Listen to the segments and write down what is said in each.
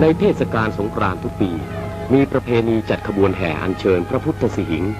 ในเทศกาลสงกรานต์ทุกปี มีประเพณีจัดขบวนแห่อัญเชิญพระพุทธสิหิงค์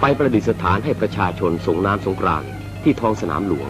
ไปประดิษฐานให้ประชาชนส่งน้ำสงกรานต์ที่ท้องสนามหลวง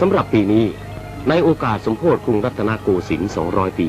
สำหรับปีนี้ในโอกาสสมโภชกรุงรัตนโกสินทร์ 200 ปี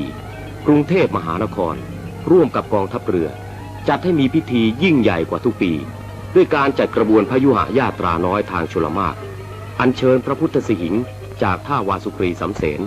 กรุงเทพมหานคร ร่วมกับกองทัพเรือ จัดให้มีพิธียิ่งใหญ่กว่าทุกปี ด้วยการจัดกระบวนพยุหญาตราน้อยทางชลมารอัญเชิญพระพุทธสิหิงค์จากท่าวาสุกรีสำเสน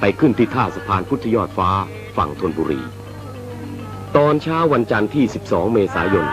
ไปขึ้นที่ท่าสะพานพุทธยอดฟ้าฝั่งธนบุรี ตอนเช้าวันจันทร์ที่ 12 เมษายน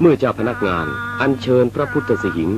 เมื่อเจ้าพนักงานอัญเชิญพระพุทธสิหิง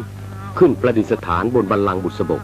ขึ้นประดิษฐานบนบัลลังบุษบก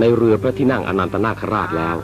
ในเรือพระที่นั่งอนันตนาคราชแล้ว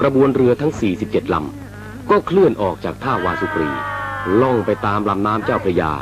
กระบวนเรือทั้ง 47 ลำ ก็เคลื่อนออกจากท่าวาสุกรี ล่องไปตามลำน้ำเจ้าพระยา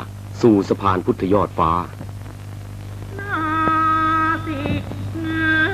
สู่สะพานพุทธยอดฟ้า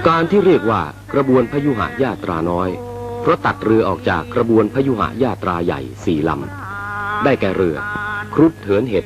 การที่เรียกว่ากระบวนพยุหญาตราน้อย เพราะตัดเรือออกจากกระบวนพยุหญาตราใหญ่สี่ลำ ได้แก่เรือ ครุฑเถินเห็ด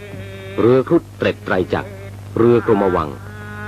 เรือครุฑเตร็ดไตรจักร เรือกรมวัง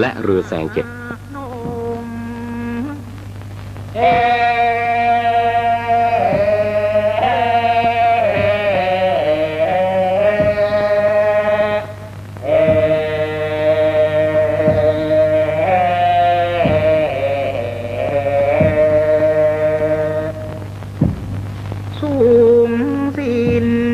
และเรือแสงเจ็ด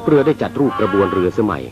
พเรือได้จัดรูปกระบวนเรือสมัย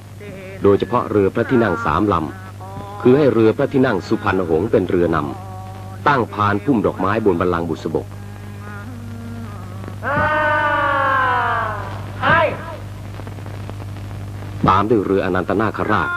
โดยเฉพาะเรือพระที่นั่งสามลำ คือให้เรือพระที่นั่งสุพรรณหงษ์เป็นเรือนำ ตั้งพานพุ่มดอกไม้บนบัลลังก์บุษบกตามด้วยเรืออนันตนาคราช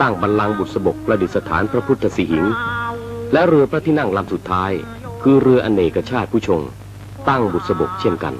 ตั้งบัลลังก์บุษบกประดิษฐานพระพุทธสิหิงค์และเรือพระที่นั่งลำสุดท้าย คือเรืออเนกชาติผู้ชง ตั้งบุษบกเช่นกัน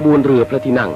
ระบวนเรือพระที่นั่ง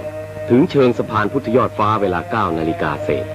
ถึงเชิงสะพานพุทธยอดฟ้าเวลา 9 นาฬิกาเศษ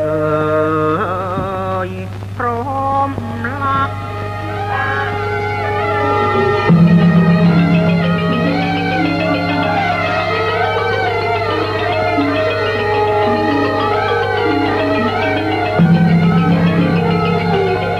เอ่ยพร้อมลัก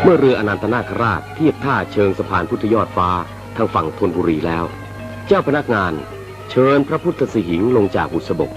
เมื่อเรืออนันตนาคราชเทียบท่าเชิงสะพานพุทธยอดฟ้าทางฝั่งธนบุรีแล้ว เจ้าพนักงานเชิญพระพุทธสิหิงลงจากบุษบก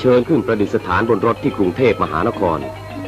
เชิญขึ้นประดิษฐานบนรถที่กรุงเทพมหานคร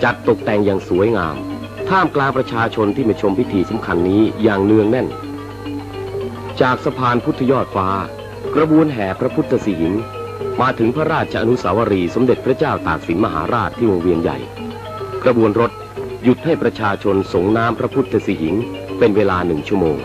จัดตกแต่งอย่างสวยงาม ท่ามกลางประชาชนที่มาชมพิธีสำคัญนี้อย่างเนืองแน่น จากสะพานพุทธยอดฟ้า กระบวนแห่พระพุทธสิหิงค์มาถึงพระราชอนุสาวรีย์สมเด็จพระเจ้าตากสินมหาราชที่วงเวียนใหญ่ กระบวนรถหยุดให้ประชาชนสงน้ำพระพุทธสิหิงค์เป็นเวลาหนึ่งชั่วโมง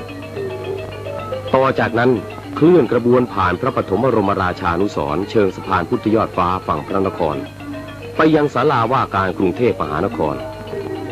ต่อจากนั้น เคลื่อนกระบวนผ่านพระปฐมบรมราชานุสรเชิงสะพานพุทธยอดฟ้าฝั่งพระนคร ไปยังศาลาว่าการกรุงเทพมหานคร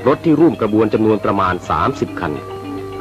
รถที่ร่วมกระบวนจำนวนประมาณ 30 คัน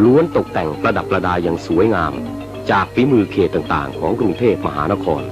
ล้วนตกแต่งประดับประดาอย่างสวยงาม จากฝีมือเขตต่างๆ ของกรุงเทพมหานคร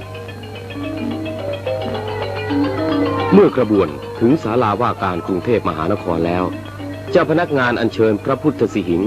เมื่อกระบวนถึงศาลาว่าการกรุงเทพมหานครแล้ว เจ้าพนักงานอัญเชิญพระพุทธสิหิง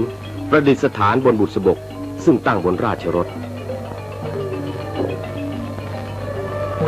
ประดิษฐานบนบุษบก ซึ่งตั้งบนราชรถ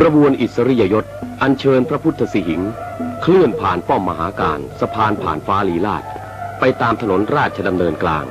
กระบวนอิสริยยศอัญเชิญพระพุทธสิหิงค์เคลื่อนผ่านป้อมมหาการสะพานผ่านฟ้าลีลาดไปตามถนนราชดำเนินกลาง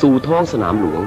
สู่ท้องสนามหลวง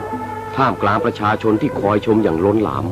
ท่ามกลางประชาชนที่คอยชมอย่างล้นหลาม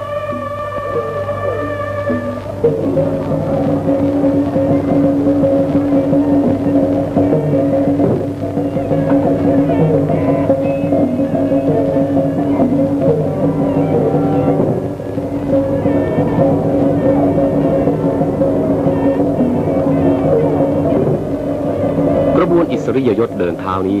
ริยยศเดินเท้านี้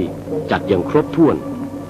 จัดอย่างครบถ้วน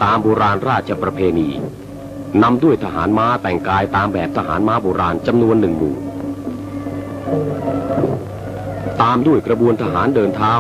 ตามโบราณราชประเพณีนำด้วยทหารม้าแต่งกายตามแบบทหารม้าโบราณจำนวนหนึ่งหมู่ ตามด้วยกระบวนทหารเดินเท้า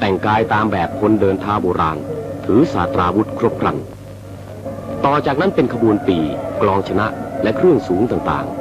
แต่งกายตามแบบคนเดินเท้าโบราณ ถือสาตราวุธครบครัน ต่อจากนั้นเป็นขบวนปีกลองชนะและเครื่องสูงต่างๆ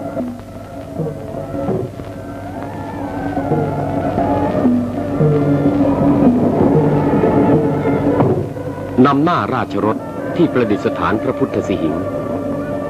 นำหน้าราชรถที่ประดิษฐานพระพุทธสิหิง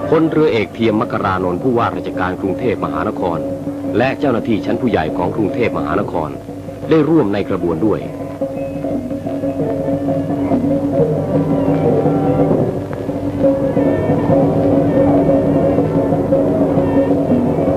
พลเรือเอกเทียมมกรานนท์ผู้ว่าราชการกรุงเทพมหานคร และเจ้าหน้าที่ชั้นผู้ใหญ่ของกรุงเทพมหานคร ได้ร่วมในกระบวนด้วย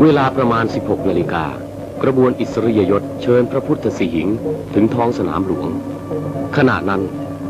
เวลาประมาณ 16 นาฬิกากระบวนอิสริยยศเชิญพระพุทธสิหิงถึงท้องสนามหลวง ขณะนั้น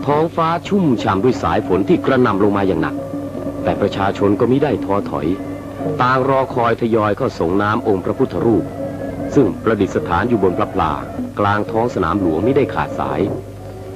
ท้องฟ้าชุ่มฉ่ำด้วยสายฝนที่กระหน่ำลงมาอย่างหนัก แต่ประชาชนก็มิได้ท้อถอย ต่างรอคอยทยอยเข้าส่งน้ำองค์พระพุทธรูป ซึ่งประดิษฐานอยู่บนพระปลากลางท้องสนามหลวงไม่ได้ขาดสาย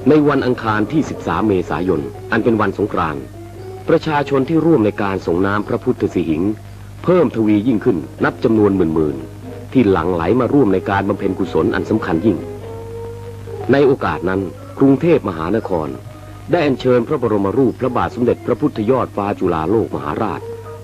ในวันอังคารที่ 13 เมษายน อันเป็นวันสงกรานต์ประชาชนที่ร่วมในการส่งน้ำพระพุทธสิหิงค์เพิ่มทวียิ่งขึ้นนับจำนวนหมื่นๆที่หลั่งไหลมาร่วมในการบำเพ็ญกุศลอันสำคัญยิ่ง ในโอกาสนั้น กรุงเทพมหานคร ได้อัญเชิญพระบรมรูปพระบาทสมเด็จพระพุทธยอดฟ้าจุฬาโลกมหาราช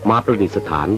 มาประดิษฐาน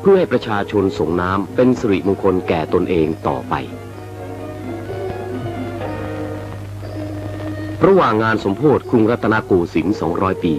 เพื่อให้ประชาชนส่งน้ำเป็นสิริมงคลแก่ตนเองต่อไประหว่างงานสมโพธิกรุงรัตนโกสินทร์200 ปี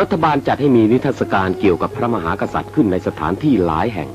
รัฐบาลจัดให้มีนิทรรศการเกี่ยวกับพระมหากษัตริย์ขึ้นในสถานที่หลายแห่ง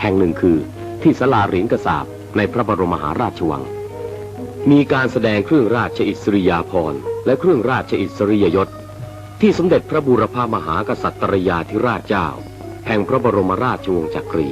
แห่งหนึ่งคือที่สลาเหรียญกระสาบในพระบรมมหาราชวัง มีการแสดงเครื่องราชอิสริยาภรณ์และเครื่องราชอิสริยยศ ที่สมเด็จพระบูรพามหากษัตริยาธิราชเจ้า แห่งพระบรมราชวงศ์จักรี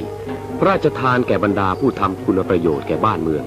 พระราชทานแก่บรรดาผู้ทำคุณประโยชน์แก่บ้านเมือง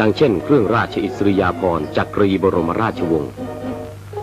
ดังเช่น เครื่องราชอิสริยาภรณ์จักรีบรมราชวงศ์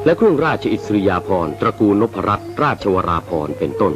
และเครื่องราชอิสริยาภรณ์ตระกูลนพรัตน์ราชวราภรณ์เป็นต้น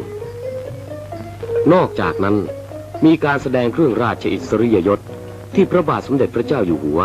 นอกจากนั้นมีการแสดงเครื่องราชอิสริยยศ ที่พระบาทสมเด็จพระเจ้าอยู่หัว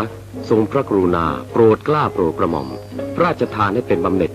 ทรงพระกรุณา โปรดเกล้าโปรดกระหม่อม พระราชทานให้เป็นบำเหน็จ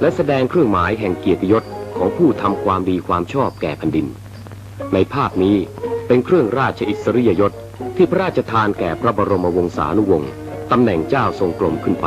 และแสดงเครื่องหมายแห่งเกียรติยศของผู้ทำความดีความชอบแก่แผ่นดิน ในภาพนี้เป็นเครื่องราชอิสริยยศที่พระราชทานแก่พระบรมวงศานุวงศ์ตำแหน่งเจ้าทรงกรมขึ้นไป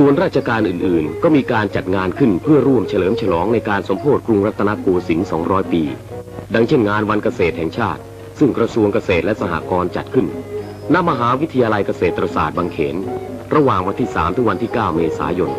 ส่วนราชการอื่นๆ ก็มีการจัดงานขึ้นเพื่อร่วมเฉลิมฉลองในการสมโภชกรุงรัตนโกสินทร์ 200 ปี ดังเช่นงานวันเกษตรแห่งชาติ ซึ่งกระทรวงเกษตรและสหกรณ์จัดขึ้น ณ มหาวิทยาลัยเกษตรศาสตร์บางเขน ระหว่างวันที่ 3 ถึงวันที่ 9 เมษายน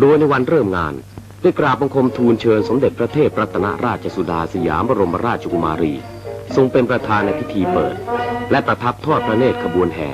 โดยในวันเริ่มงานได้กราบบังคมทูลเชิญสมเด็จพระเทพรัตนราชสุดาสยามบรมราชกุมารี ทรงเป็นประธานในพิธีเปิด และประทับทอดพระเนตรขบวนแห่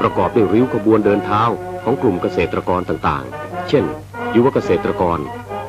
ประกอบด้วยริ้วขบวนเดินเท้า ของกลุ่มเกษตรกรต่างๆ เช่น ยุวเกษตรกร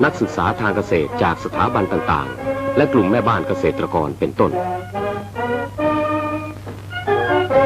นักศึกษาทางเกษตรจากสถาบันต่างๆ และกลุ่มแม่บ้านเกษตรกรเป็นต้น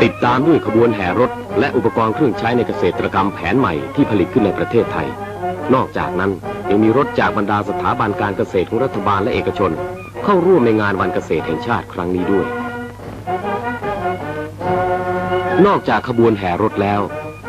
ติดตามด้วยขบวนแห่รถ และอุปกรณ์เครื่องใช้ในเกษตรกรรมแผนใหม่ที่ผลิตขึ้นในประเทศไทย นอกจากนั้นยังมีรถจากบรรดาสถาบันการเกษตรของรัฐบาลและเอกชน เข้าร่วมในงานวันเกษตรแห่งชาติครั้งนี้ด้วย นอกจากขบวนแห่รถแล้ว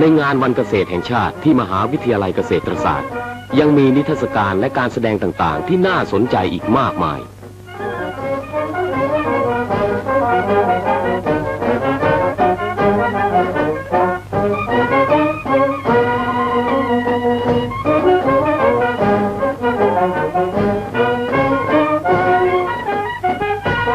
ในงานวันเกษตรแห่งชาติที่มหาวิทยาลัยเกษตรศาสตร์ ยังมีนิทรรศการและการแสดงต่างๆ ที่น่าสนใจอีกมากมาย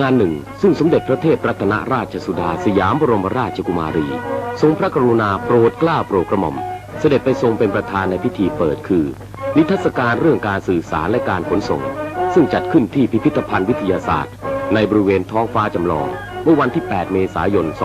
งานหนึ่ง ซึ่งสมเด็จพระเทพรัตนราชสุดาสยามบรมราชกุมารี ทรงพระกรุณาโปรดกล้าโปรดกระหม่อม เสด็จไปทรงเป็นประธานในพิธีเปิดคือ นิทรรศการเรื่องการสื่อสารและการขนส่ง ซึ่งจัดขึ้นที่พิพิธภัณฑ์วิทยาศาสตร์ ในบริเวณท้องฟ้าจำลอง เมื่อวันที่ 8 เมษายน 2525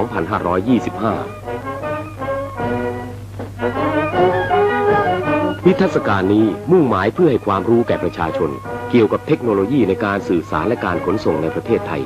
นิทรรศการนี้มุ่งหมายเพื่อให้ความรู้แก่ประชาชน เกี่ยวกับเทคโนโลยีในการสื่อสารและการขนส่งในประเทศไทย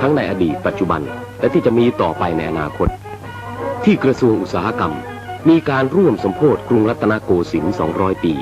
ทั้งในอดีตปัจจุบัน และที่จะมีต่อไปในอนาคต ที่กระทรวงอุตสาหกรรม มีการร่วมสมโพธิกรุงรัตนโกสินทร์ 200 ปี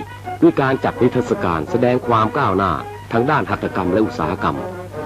ด้วยการจัดนิทรรศการแสดงความก้าวหน้าทางด้านหัตถกรรมและอุตสาหกรรม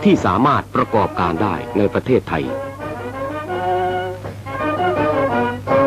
ที่สามารถประกอบการได้ในประเทศไทย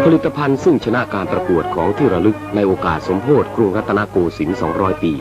ผลิตภัณฑ์ซึ่งชนะการประกวดของที่ระลึกในโอกาสสมโพธิกรุงรัตนโกสินทร์ 200 ปี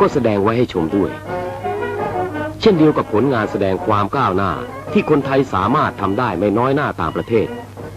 ก็แสดงไว้ให้ชมด้วย เช่นเดียวกับผลงานแสดงความก้าวหน้าที่คนไทยสามารถทำได้ไม่น้อยหน้าต่างประเทศ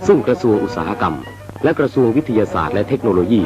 ซึ่งกระทรวงอุตสาหกรรม และกระทรวงวิทยาศาสตร์และเทคโนโลยี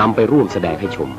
นำไปร่วมแสดงให้ชม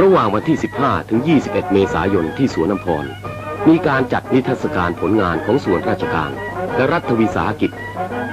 ระหว่างวันที่ 15 ถึง 21 เมษายนที่สวนน้ำพร มีการจัดนิทรรศการผลงานของส่วนราชการและรัฐวิสาหกิจ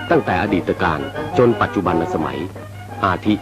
ตั้งแต่อดีตการจนปัจจุบันสมัย อาทิ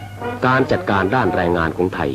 การจัดการด้านแรงงานของไทย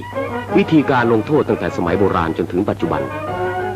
วิธีการลงโทษตั้งแต่สมัยโบราณจนถึงปัจจุบัน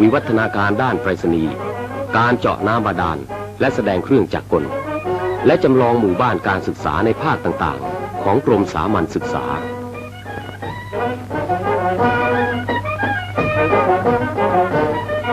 วิวัฒนาการด้านไปรษณีย์การเจาะน้ำบาดาล และแสดงเครื่องจักรกล และจำลองหมู่บ้านการศึกษาในภาคต่างๆ ของกรมสามัญศึกษา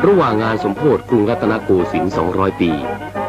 ระหว่างงานสมโพธิกรุงรัตนโกสินทร์ 200 ปี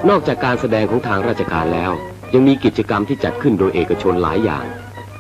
นอกจากการแสดงของทางราชการแล้ว ยังมีกิจกรรมที่จัดขึ้นโดยเอกชนหลายอย่าง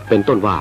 เป็นต้นว่า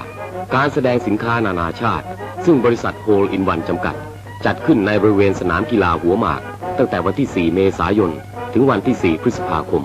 การแสดงสินค้านานาชาติ ซึ่งบริษัทโฮลอินวันจำกัด จัดขึ้นในบริเวณสนามกีฬาหัวหมาก ตั้งแต่วันที่ 4 เมษายน ถึงวันที่ 4 พฤษภาคม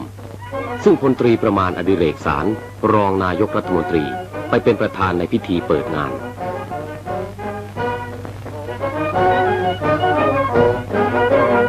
ซึ่งพลตรีประมาณอดิเรกสารรองนายกรัฐมนตรีไปเป็นประธานในพิธีเปิดงาน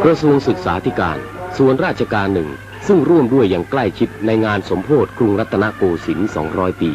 กระทรวงศึกษาธิการ ส่วนราชการหนึ่ง ซึ่งร่วมด้วยอย่างใกล้ชิดในงานสมโพธิกรุงรัตนโกสินทร์ 200 ปี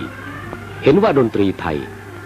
เห็นว่าดนตรีไทย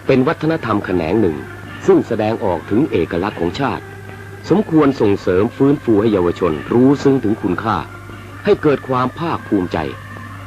เป็นวัฒนธรรมแขนงหนึ่ง ซึ่งแสดงออกถึงเอกลักษณ์ของชาติ สมควรส่งเสริมฟื้นฟูให้เยาวชนรู้ซึ้งถึงคุณค่า ให้เกิดความภาคภูมิใจ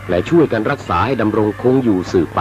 และช่วยกันรักษาให้ดำรงคงอยู่สืบไป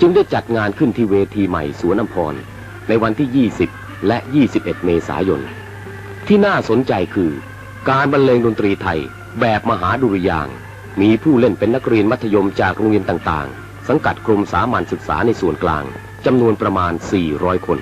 จึงได้จัดงานขึ้นที่เวทีใหม่สวนอัมพรในวันที่ 20 และ 21 เมษายน ที่น่าสนใจคือ การบรรเลงดนตรีไทยแบบมหาดุริยาง มีผู้เล่นเป็นนักเรียนมัธยมจากโรงเรียนต่างๆ สังกัดกรมสามัญศึกษาในส่วนกลางจำนวนประมาณ 400 คน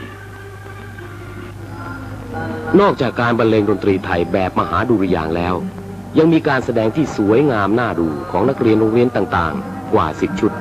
นอกจากการบรรเลงดนตรีไทยแบบมหาดุริยางแล้ว ยังมีการแสดงที่สวยงามน่าดูของนักเรียนโรงเรียนต่างๆ กว่า 10 ชุด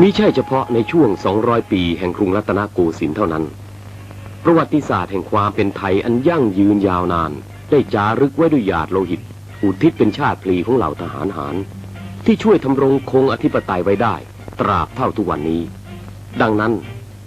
มิใช่เฉพาะในช่วง 200 ปีแห่งกรุงรัตนโกสินทร์เท่านั้น ประวัติศาสตร์แห่งความเป็นไทยอันยั่งยืนยาวนาน ได้จารึกไว้ด้วยหยาดโลหิต อุทิศเป็นชาติพลีของเหล่าทหารหาร ที่ช่วยทำรงคงอธิปไตยไว้ได้ ตราบเท่าทุกวันนี้ ดังนั้น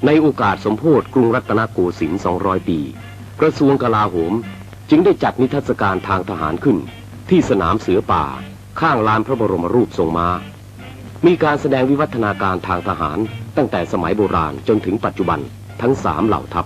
ในโอกาสสมโพธิกรุงรัตนโกสินทร์ 200 ปี กระทรวงกลาโหม จึงได้จัดนิทรรศการทางทหารขึ้น ที่สนามเสือป่า ข้างลานพระบรมรูปทรงม้ามีการแสดงวิวัฒนาการทางทหารตั้งแต่สมัยโบราณจนถึงปัจจุบันทั้งสามเหล่าทัพ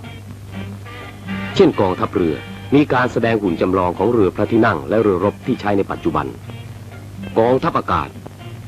เช่นกองทัพเรือมีการแสดงหุ่นจำลองของเรือพระที่นั่งและเรือรบที่ใช้ในปัจจุบัน กองทัพอากาศ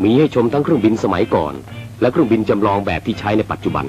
มีให้ชมทั้งเครื่องบินสมัยก่อน และเครื่องบินจำลองแบบที่ใช้ในปัจจุบัน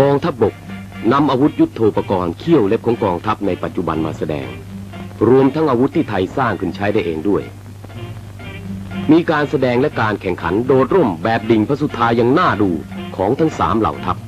กองทัพบบกนำอาวุธยุโทโธปกรณ์เขี้ยวเล็บของกองทัพในปัจจุบันมาแสดง รวมทั้งอาวุธที่ไทยสร้างขึ้นใช้ได้เองด้วย มีการแสดงและการแข่งขันโดดร่มแบบดิ่งพระสุธายังน่าดูของทั้งสามเหล่าทัพ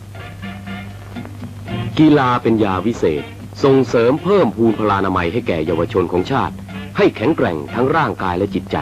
กีฬาเป็นยาวิเศษ ส่งเสริมเพิ่มพูนพลานามัยให้แก่เยาวชนของชาติ ให้แข็งแกร่งทั้งร่างกายและจิตใจ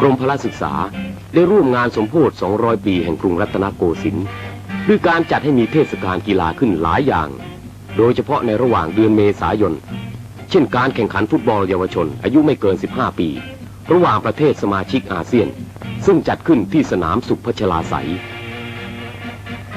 กรมพละศึกษาได้ร่วมงานสมโพธิ200 ปีแห่งกรุงรัตนโกสินทร์ด้วยการจัดให้มีเทศกาลกีฬาขึ้นหลายอย่าง โดยเฉพาะในระหว่างเดือนเมษายน เช่นการแข่งขันฟุตบอลเยาวชน อายุไม่เกิน 15 ปี ระหว่างประเทศสมาชิกอาเซียน ซึ่งจัดขึ้นที่สนามสุขพัชลาไสย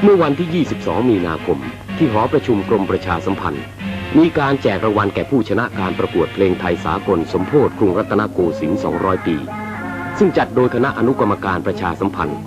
เมื่อวันที่ 22 มีนาคม ที่หอประชุมกรมประชาสัมพันธ์ มีการแจกรางวัลแก่ผู้ชนะการประกวดเพลงไทยสากลสมโพธิกรุงรัตนโกสินทร์200 ปี ซึ่งจัดโดยคณะอนุกรรมการประชาสัมพันธ์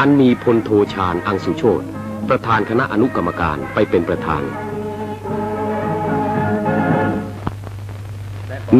อันมีพลโทชาญอังสุโชตประธานคณะอนุกรรมการไปเป็นประธาน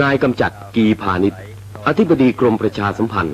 นายกำจัดกีพาณิชย์อธิบดีกรมประชาสัมพันธ์